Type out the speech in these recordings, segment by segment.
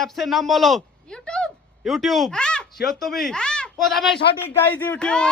অ্যাপসের নাম বলো। ইউটিউব। ইউটিউব। হ্যাঁ। শিওর তুমি হ্যাঁ। প্রথমে সঠিক গাইজ ইউটিউব।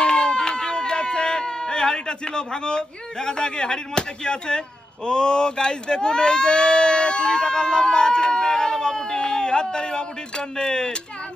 ইউটিউব যাচ্ছে। এই হাড়িটা ছিল ভাঙো। দেখা যাক এই হাড়ির মধ্যে কি আছে। ও গাইজ দেখুন এই যে কুড়ি টাকার লম্বা গেল বাবুটি হাততালি বাবুটির জন্য।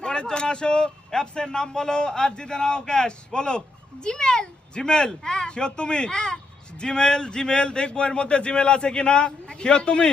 পরের জন আসো। অ্যাপসের নাম বলো আর জিতে নাও ক্যাশ বলো। জিমেল। জিমেল? হ্যাঁ। শিওর তুমি হ্যাঁ। জিমেল জিমেল দেখব এর মধ্যে জিমেল আছে কিনা। শিওর তুমি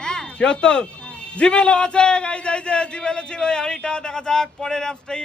হ্যাঁ। শিওর তো জিমেলও আছে গাইজ এই যে জিমেলে ছিল এই হাড়িটা দেখা যাক পরের অ্যাপসটাই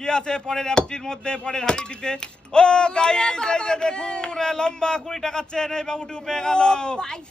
কি আছে পরের অ্যাপটির মধ্যে পরের হাড়িটিতে। ও গাইজ এই যে দেখুন লম্বা কুড়ি টাকার চেন এই বাবুটি পেয়ে গেল।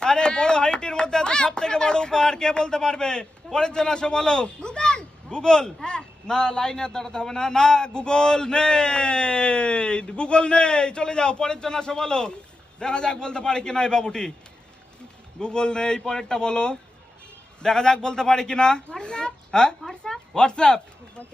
আরে বড় হাড়িটির মধ্যে আছে সব থেকে বড় উপহার কে বলতে পারবে? পরের জন আসো বলো। গুগল। গুগল? হ্যাঁ। না লাইনে দাঁড়াতে হবে না না গুগল নেই গুগল নেই চলে যাও পরের জন আসো বলো। দেখা যাক বলতে পারে কিনা এই বাবুটি। গুগল নেই পরেরটা বলো। দেখা যাক বলতে পারি কিনা। হ্যাঁ? হোয়াটসঅ্যাপ?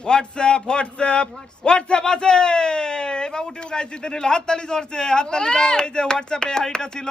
হোয়াটসঅ্যাপ হোয়াটসঅ্যাপ হোয়াটসঅ্যাপ আছে! জিতে নিল হাততালি ধরছে হাততালি দাও এই যে হোয়াটসঅ্যাপে হাড়িটা ছিল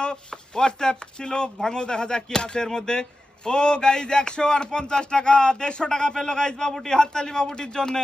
হোয়াটসঅ্যাপ ছিল ভাঙো দেখা যাক কি আছে এর মধ্যে। ও গাইজ একশো আর পঞ্চাশ টাকা দেড়শো টাকা পেল গাইজ বাবুটি হাততালি বাবুটির জন্য।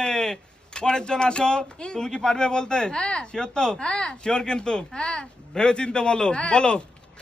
পরের জন আসো তুমি কি পারবে বলতে? হ্যাঁ। শিওর তো? হ্যাঁ। শিওর কিন্তু? হ্যাঁ। ভেবে চিন্তে বলো হ্যাঁ। বলো।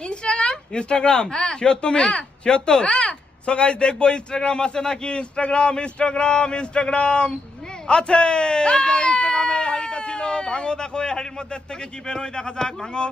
ইনস্টাগ্রাম ইনস্টাগ্রাম হ্যাঁ। শিওর তুমি? হ্যাঁ। শিওর তো? হ্যাঁ। সো গাইজ দেখব ইনস্টাগ্রাম আছে নাকি? ইনস্টাগ্রাম ইনস্টাগ্রাম ইনস্টাগ্রাম আছে। ইনস্টাগ্রামে হাড়িটা ছিল। ভাঙো দেখো এই হাড়ির মধ্যে থেকে কি বেরোয় দেখা যাক। ভাঙো।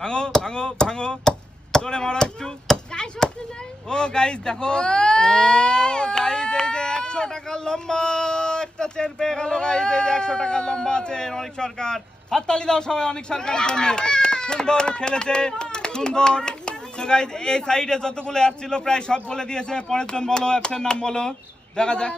ভাঙো ভাঙো ভাঙো। জোরে মারো একটু। গাইস ও গাইজ দেখো। ও। গাইজ এই যে একশো টাকার লম্বা একটা চেন পেয়ে গেল গাইজ এই যে একশো টাকার লম্বা চেন অনেক সরকার। হাততালি দাও সবাই অনেক সরকারের জন্য। সুন্দর খেলেছে সুন্দর। তো গাইজ এই সাইডে যতগুলো অ্যাপ ছিল প্রায় সব বলে দিয়েছে। পরের জন বলো অ্যাপসের নাম বলো। দেখা যাক।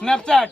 স্ন্যাপচ্যাট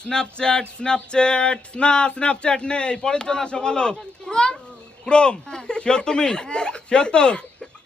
স্ন্যাপচ্যাট স্ন্যাপচ্যাট না স্ন্যাপচ্যাট নেই। পরের জন আসো বলো। ক্রোম ক্রোম শিওর তুমি? শিওর তো?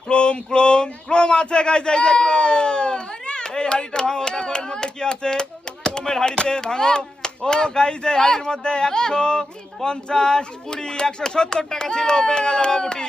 ক্রোম ক্রোম ক্রোম আছে গাইজ এই যে ক্রোম এই হাড়িটা ভাঙো দেখো এর মধ্যে কি আছে। ক্রোমের হাড়িতে ভাঙো। ও গাইজ এই হাড়ির মধ্যে একশো পঞ্চাশ কুড়ি একশো সত্তর টাকা ছিল। পেয়ে গেল বাবুটি।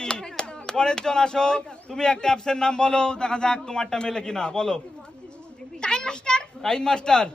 পরের জন আসো। তুমি একটা অ্যাপসের নাম বলো দেখা যাক তোমারটা মেলে কিনা বলো। কাইন মাস্টার।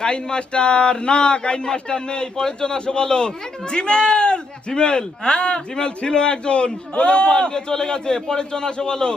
কাইন মাস্টার। না কাইন মাস্টার নেই। পরের জন আসো বলো। জিমেল! জিমেল। হ্যাঁ। জিমেল ছিল একজন। বলে চলে গেছে। পরের জন আসো বলো।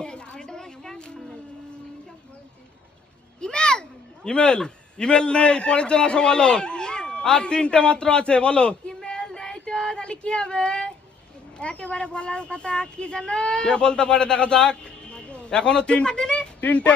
ইমেল। ইমেল। ইমেল নেই। পরের জন আসো বলো। আর তিনটে মাত্র আছে বলো। ইমেল নেই তো তাহলে কি হবে? একেবারে বলার কথা কি জানো? কে বলতে পারে দেখা যাক। এখনও তিন তিনটে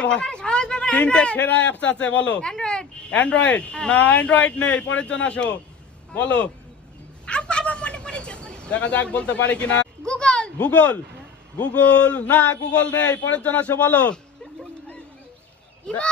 তিনটে সেরা অ্যাপস আছে বলো। অ্যান্ড্রয়েড অ্যান্ড্রয়েড না অ্যান্ড্রয়েড নেই পরের জন আসো। বলো। আমি পারব মনে পড়েছে দেখা যাক বলতে পারে কিনা। গুগল গুগল গুগল না গুগল নেই পরের জন আসো বলো। ইমো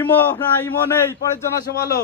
ইমো না ইমো নেই পরের জন আসো বলো।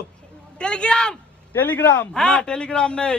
Telegram Telegram? না হ্যাঁ। টেলিগ্রাম নেই।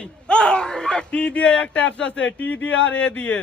টি দিয়ে একটা অ্যাপস আছে টি দিয়ে আর এ দিয়ে।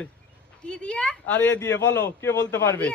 কি দিয়ে? আর এ দিয়ে বলো কে বলতে পারবে?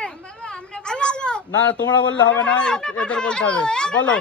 না তোমরা বললে হবে না এদের বলতে হবে। বলো।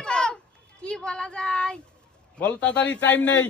কি বলা যায়? বলো তাড়াতাড়ি টাইম নেই।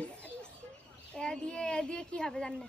এ দিয়ে এ দিয়ে কি হবে জানেন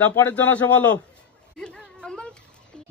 তা পরের জন আসো বলো।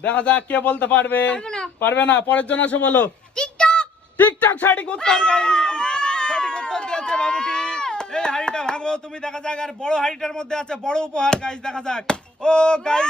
দেখা যাক কে বলতে পারবে। পারবে না। পারবে না পরের জন আসো বলো। টিকটক টিকটক সঠিক উত্তর গাইস সঠিক উত্তর দিয়েছে বাবুটি এই হাড়িটা তুমি দেখা যাক আর বড় হাড়িটার মধ্যে আছে বড় উপহার গাইস দেখা যাক। ও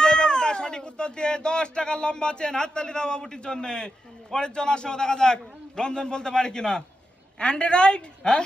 এই বাবুটা সঠিক উত্তর দিয়ে দশ টাকা লম্বা চেন হাততালি দাও বাবুটির জন্য। পরের জন আসো দেখা যাক রঞ্জন বলতে পারে কিনা। অ্যান্ড্রয়েড হ্যাঁ?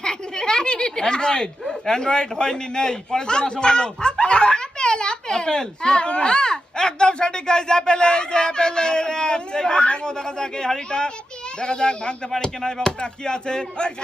অ্যান্ড্রয়েড অ্যান্ড্রয়েড হয়নি নেই। পরের জন আসো বলো। আপেল আপেল অ্যাপেল হ্যাঁ, হ্যাঁ। একদম সঠিক গাইস অ্যাপেল এই যে অ্যাপেল দেখা যাক এই হাড়িটা দেখা যাক ভাঙতে পারে কিনা এই বাবুটা কি আছে।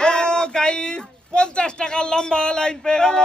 ও গাইস পঞ্চাশ টাকার লম্বা লাইন পেয়ে গেল।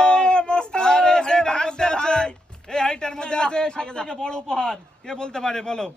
এই হাড়িটার মধ্যে আছে ভাই। এই হাড়িটার মধ্যে আছে সব থেকে বড় উপহার। কে বলতে পারে বলো?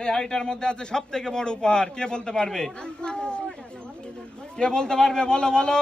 এই হাড়িটার মধ্যে আছে সব থেকে বড় উপহার। কে বলতে পারবে? কে বলতে পারবে বলো বলো?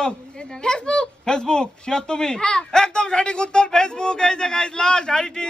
ফেসবুক ফেসবুক শিওর তুমি? হ্যাঁ। একদম সঠিক উত্তর ফেসবুক এই যে গাইস লাস্ট হাড়িটি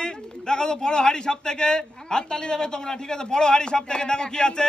দেখো তো বড় হাড়ি সব থেকে হাততালি দেবে তোমরা ঠিক আছে? বড় হাড়ি সব থেকে দেখো কি আছে।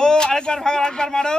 ও আরেকবার ভাগো আরেকবার মারো।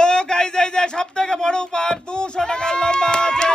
ও গাইজ এই যে সব থেকে বড় উপহার দুশো টাকার লম্বা আছে।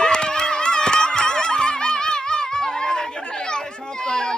সমাপ্ত হয়ে গেল